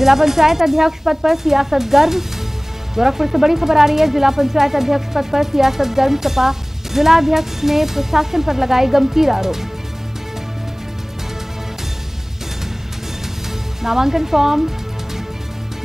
जिला पंचायत अध्यक्ष पद पर सियासत गर्म। गोरखपुर से बड़ी खबर आ रही है, जिला पंचायत अध्यक्ष पद पर सियासत गर्म, सपा जिला अध्यक्ष ने प्रशासन पर लगाए गंभीर आरोप। नामांकन फॉर्म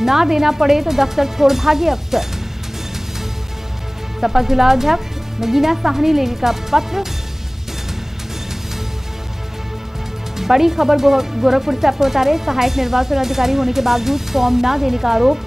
ना देना पड़े तो दफ्तर छोड़ भागे अफसर। सपा जिला अध्यक्ष नगीना साहनी लेने का पत्र बड़ी खबर गोरखपुर से आपको बता रहे सहायक निर्वाचन अधिकारी होने के बावजूद फॉर्म ना देने का आरोप।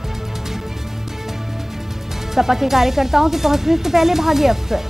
सपा के कार्यकर्ताओं के पहुँचने से पहले भागे अफसर।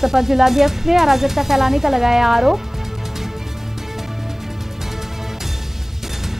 सपा जिलाध्यक्ष ने अराजकता फैलाने का लगाया आरोप।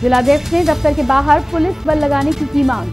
जिलाध्यक्ष ने दफ्तर के बाहर पुलिस बल लगाने की की मांग।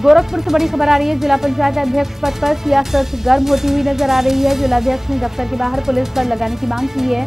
गोरखपुर से बड़ी खबर आ रही है। जिला पंचायत अध्यक्ष पद पर सियासत गर्म होती हुई नज़र आ रही है। जिलाध्यक्ष ने दफ्तर के बाहर पुलिस पर लगाने की मांग की है।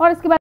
और इसके बाद